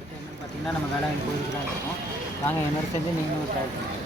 அடுத்து என்னன்னு பார்த்தீங்கன்னா நம்ம வேளாண் கோயிலுக்கு தான் இருக்கோம். வாங்க என்னோட சேர்ந்து நீங்களும் ட்ரை பண்ணுங்க.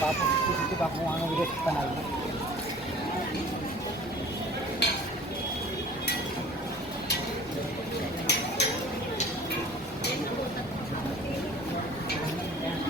பார்ப்போம் சுற்றி பார்ப்போம் வாங்க வீடியோ பண்ணாங்க பண்ணாதீங்க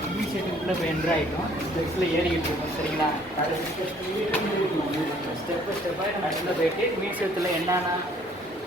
இனிஷியேட்டிவ்க்குள்ளே இப்போ என்ட்ரு ஆகிட்டோம் பஸ்ஸில் ஏறிக்கிட்டு இருக்கோம் சரிங்களா? ஸ்டெப்பு ஸ்டெப்பாக இடத்துல போயிட்டு மியூசியத்தில் என்னென்ன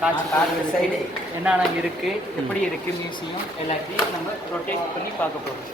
காட்சி காட்டு சைடு என்னென்ன இருக்குது எப்படி இருக்குது மியூசியம் எல்லாத்தையும் நம்ம ரொட்டேட் பண்ணி பார்க்க போகிறோம்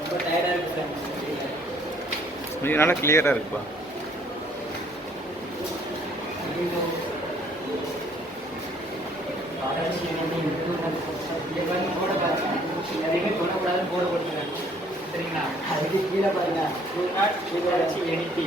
ரொம்ப டயர்டாக இருக்குது நல்லா கிளியராக இருக்குப்பா. சரிங்களா அதுக்கு கீழே பாருங்க. வளர்ச்சி எணித்தி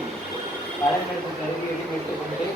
பழங்கள் கருவி எடி வைத்துக் கொண்டு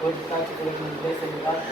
பொருட்காட்சி கொடுக்கும் பேசுகிறார்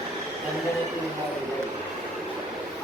தண்டனைக்கு உள்ளார்கள்.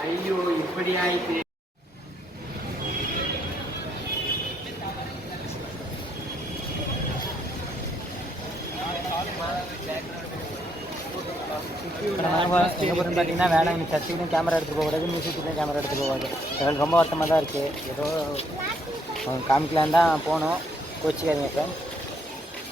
ஐயோ இப்படி ஆயிட்டு. எங்கே போகிறோம்னு பார்த்தீங்கன்னா வேளாங்கண்ணி சர்ச்சுக்கும் கேமரா எடுத்து போகக்கூடாது மியூசியத்துலையும் கேமரா எடுத்து போகாது ரொம்ப வருத்தமாக தான் இருக்குது ஏதோ அவங்க காமிக்கலான்னு தான் போனோம். கோச்சிக்காதீங்க ஃப்ரெண்ட்ஸ்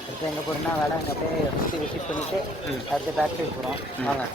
அடுத்து எங்கே போகிறோம்னா வேளாங்கண்ணி அப்படியே சுற்றி விசிட் பண்ணிவிட்டு அடுத்து பேக் சைடு போகிறோம் வாங்க.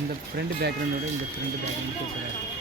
இந்த ஃப்ரண்ட் பேக்ரவுண்டோட இந்த ஃப்ரண்ட் பேக்ரவுண்ட் சூப்பராக இருக்குது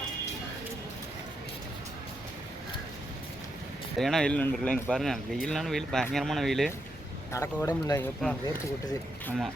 சரியான வெயில் நண்பர்களே இங்கே பாருங்கள் வெயிலான வெயில் பயங்கரமான வெயில். நடக்க கூட முடியல எப்போ வேர்த்து கொட்டுது. ஆமாம்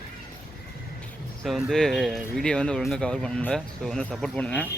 ஸோ வந்து வீடியோ வந்து ஒழுங்காக கவர் பண்ண முடியல. ஸோ வந்து சப்போர்ட் பண்ணுங்கள்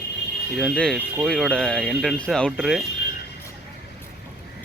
இது வந்து கோயிலோட என்ட்ரன்ஸு அவுட்ரு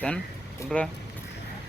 தென் சொல்கிறா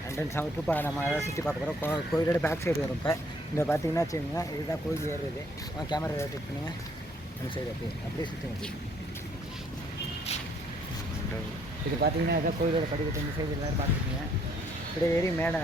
அண்டன் சவுட்டு இப்போ நம்ம அதை சுற்றி பார்க்க போகிறோம் கோ கோயிலோட பேக் சைடு வரும் இப்போ. இந்த பார்த்தீங்கன்னா வச்சுக்கோங்க இதுதான் கோயில் ஏறுறது கேமரா ரொட்டேட் பண்ணுங்க. அந்த சைடு அப்படியே அப்படியே சுற்றி இது பார்த்தீங்கன்னா இதான் கோயிலோட படிக்கட்டு இந்த சைடு எல்லாரும் பார்த்துருக்கீங்க. இப்படியே ஏறி மேலே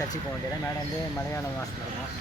சர்ச்சுக்கு போக வேண்டியதான் மேலே வந்து மலையாள மாதத்தில் இருக்கும்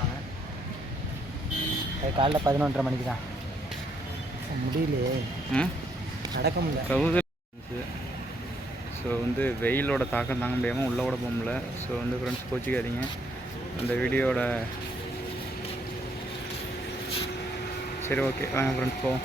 வாங்க அது காலைல பதினொன்றரை மணிக்கு தான். முடியலையே. ம்? நடக்க முடியல. ஸோ வந்து வெயிலோட தாக்கம் தாங்க முடியாமல் உள்ளே கூட போக முடியல. ஸோ வந்து ஃப்ரெண்ட்ஸ் கோச்சிக்காதீங்க. அந்த வீடியோட சரி ஓகே வாங்க ஃப்ரெண்ட்ஸ் போவோம்.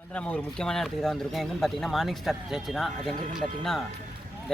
வந்து நம்ம ஒரு முக்கியமான இடத்துக்கு தான் வந்திருக்கோம். எங்கன்னு பார்த்தீங்கன்னா மார்னிங் ஸ்டார் சர்ச் தான். அது எங்கே இருக்குன்னு பார்த்தீங்கன்னா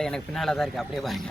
எனக்கு பின்னால் தான் இருக்குது அப்படியே பாருங்க.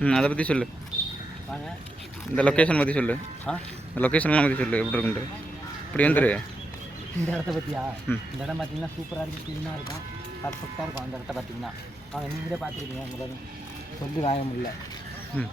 ம் அதை பற்றி சொல்லு. வாங்க இந்த லொக்கேஷன் பற்றி சொல்லு. ஆ? இந்த லொக்கேஷன்லாம் பற்றி சொல்லு எப்படி இருக்குன்ட்டு. இப்படி வந்துரு. இந்த இடத்த பற்றியா. இந்த இடம் பார்த்தீங்கன்னா சூப்பராக இருக்கும் க்ளீனாக இருக்கும் பர்ஃபெக்டாக இருக்கும் அந்த இடத்த பார்த்தீங்கன்னா வாங்க நீங்களே பார்த்துருக்கீங்க உங்களை சொல்லி வாங்க முடியல. ம்.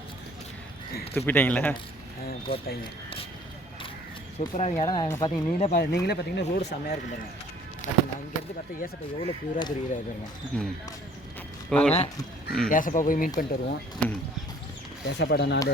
துப்பிட்டீங்களா? போட்டாங்க. சூப்பராக இருக்கும் இடம் அங்கே பார்த்தீங்க நீங்களே பா நீங்களே பார்த்தீங்கன்னா ரோடு செம்மையாக இருக்கும் பாருங்க. பார்த்தீங்கன்னா இங்கேருந்து பார்த்தா ஏசப்பா எவ்வளோ பியூராக தெரியுறாரு பாருங்க. ஏசப்பா போய் மீட் பண்ணிட்டு வருவோம். ஏசப்பாட நாலு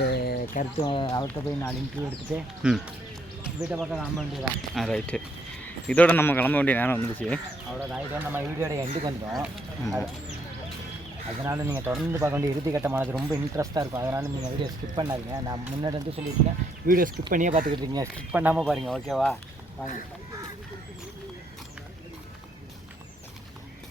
கருத்து அவர்கிட்ட போய் நாலு இன்டர்வியூ எடுத்துட்டு வீட்டை பக்கம் கிளம்ப வேண்டியதான் ஆ ரைட்டு இதோட நம்ம கிளம்ப வேண்டிய நேரம் வந்துருச்சு. அவ்வளோதான் இதோட நம்ம வீடியோட எண்டுக்கு வந்துட்டோம் அதனால நீங்கள் தொடர்ந்து பார்க்க வேண்டிய இறுதி கட்டமானது ரொம்ப இன்ட்ரெஸ்ட்டாக இருக்கும். அதனால நீங்கள் வீடியோ ஸ்கிப் பண்ணாதீங்க. நான் முன்னாடி வந்து சொல்லியிருக்கேன். வீடியோ ஸ்கிப் பண்ணியே பார்த்துக்கிட்டு இருக்கீங்க. ஸ்கிப் பண்ணாமல் பாருங்கள் ஓகேவா வாங்க.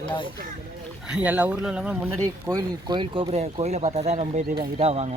எல்லா எல்லா ஊரில் உள்ளவங்க முன்னாடி கோயில் கோயில் கோபுர கோயிலை பார்த்தா தான் ரொம்ப இது இதாகுவாங்க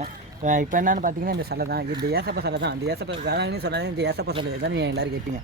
இப்போ என்னென்னு பார்த்தீங்கன்னா இந்த சிலை தான். இந்த ஏசப்ப சிலை தான். இந்த ஏசப்ப வேளாங்கண்ணி சொல்லாதே இந்த ஏசப்ப சிலை தான் நீங்கள் எல்லோரும் கேட்பீங்க.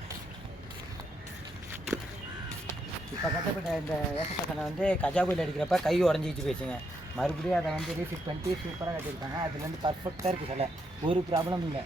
இப்போ கட்டப்பட்ட இந்த ஏசப்ப சிலை வந்து கஜா கோயில் அடிக்கிறப்ப கை உடஞ்சிச்சு போயிடுச்சுங்க. மறுபடியும் அதை வந்து ரீஃபிட் பண்ணிட்டு சூப்பராக கட்டியிருக்காங்க. அதுல வந்து பர்ஃபெக்டாக இருக்குது சிலை. ஒரு ப்ராப்ளம் இல்லை.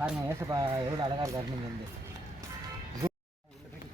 பாருங்கள் ஏசப்பா எவ்வளோ அழகாக இருக்காருன்னு நீங்கள் வந்து.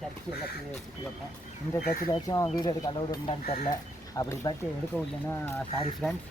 சர்ச்சு எல்லாத்தையும் சுற்றி வைப்போம் இந்த சர்ச்சில் வச்சும் வீடியோ எடுக்க அலௌடு இருந்தான்னு தெரில அப்படி பார்த்து எடுக்க முடியலன்னா சாரி ஃப்ரெண்ட்ஸ்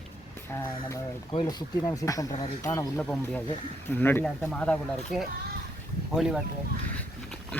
நம்ம கோயிலை சுற்றி தான் விசிட் பண்ணுற மாதிரி இருக்கும் ஆனால் உள்ளே போக முடியாது. முன்னாடி. அடுத்த மாதாக்குள்ளே இருக்குது ஹோலி வாட்டர்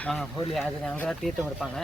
ஆ ஹோலி அது அங்கே தீர்த்தம் இருப்பாங்க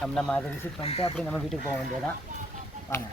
நம்ம நம்ம அதை விசிட் பண்ணிட்டு அப்படியே நம்ம வீட்டுக்கு போக வேண்டியதான் வாங்க.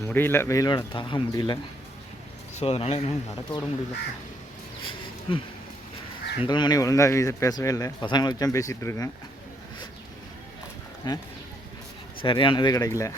முடியல வெயிலோட தாக முடியல. ஸோ அதனால் என்ன நடக்க விட முடியலப்பா உங்கள் மணி ஒழுங்காக வீச- பேசவே இல்லை. பசங்களை வச்சு பேசிகிட்டு இருக்கேன். சரியானது கிடைக்கல.